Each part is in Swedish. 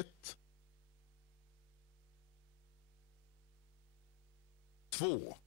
Ett. Två.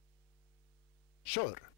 Kör!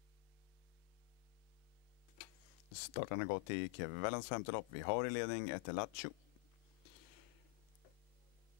Starten har gått i kvällens femte lopp. Vi har i ledning ett Lattjo.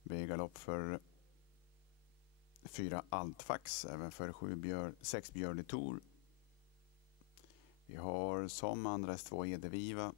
Vi galopp för fyra Altfax, även för sju björ, sex Björn Tor. Vi har som andra två Edeviva.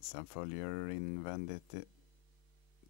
Sen följer invändigt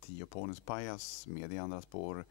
10 Ponys Pajas, med i andra spår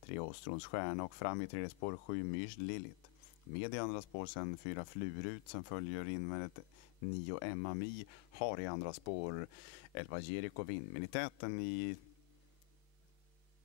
3 Åstrons Stjärna och fram i tredje spår 7 Myrs Lilith. Med i andra spår sen 4 Flurut, sen följer invändigt 9 Emma Mi, har i andra spår 11 Jeriko Vind. Men i täten i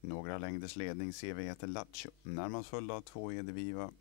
några längders ledning ser vi heter Lazio. Närmast följd av 2 Edeviva.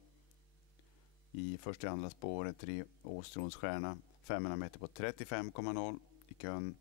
I första och andra spåret 3 Åstrons Stjärna, 500 meter på 35,0 i kön.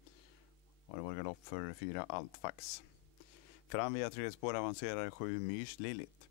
Och det var galopp för fyra Altfax. Fram via tredje spår avancerar sju Myrs Lillit.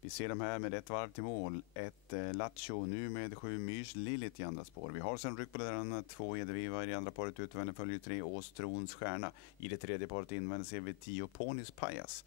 Vi ser dem här med ett varv till mål. Ett eh, Lattjo nu med sju Myrs Lillit i andra spår. Vi har sen ryck på ledaren två Edeviva i andra paret utvändigt följer tre Åstrons Stjärna. I det tredje paret invändigt ser vi tio Ponys Pajas.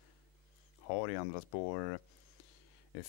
Har i andra spår eh,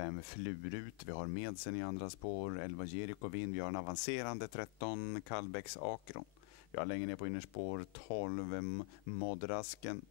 fem Flurut. Vi har Medsen i andra spår, 11 Jeriko Vind. Vi har en avancerande 13 Kallbäcks Akron. Vi har längre ner på innerspår 12 Modrasken.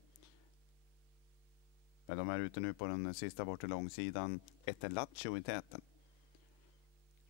Men de är ute nu på den sista bort till långsidan. Ett Lattjo i täten.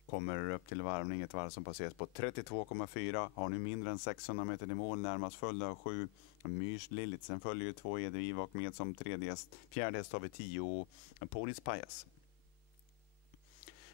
Kommer upp till varvning, ett varv som passeras på 32,4. Har nu mindre än 600 meter till mål, närmast följd av sju Myrs Lillit. Sen följer två Edeviva och med som tredje häst. Fjärde häst har vi tio Polis Pajas.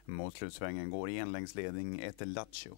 Mot slutsvängen går enlängdsledning ett Lattjo.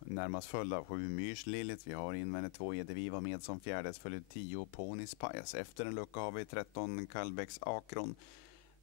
Närmast följd av sju Myrs Lilith. Vi har invändigt två Edeviva med som fjärde följer tio Ponys Pajas. Efter en lucka har vi 13 Kallbäcks Akron.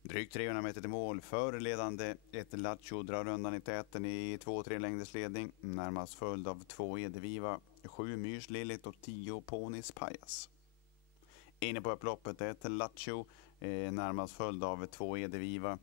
Drygt 300 meter till mål. Förledande ett Lattjo drar undan i täten i 2-3 längders ledning. Närmast följd av två Edeviva, sju Myrs Lilith och tio Ponys Pajas. Inne på upploppet ett Lattjo, eh, närmast följd av två Edeviva.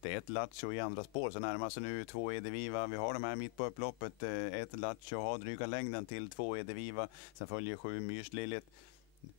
Det är ett Lattjo i andra spår, så närmar sig nu två Edeviva. Vi har de här mitt på upploppet. Eh, ett Lattjo har dryga längden till två Edeviva. Sen följer sju Myrsliljet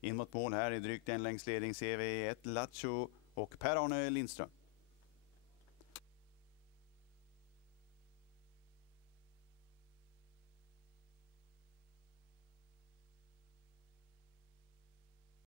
In mot mål här i drygt en längsledning ser vi ett Lattjo och Per-Arne Lindström.